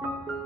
Música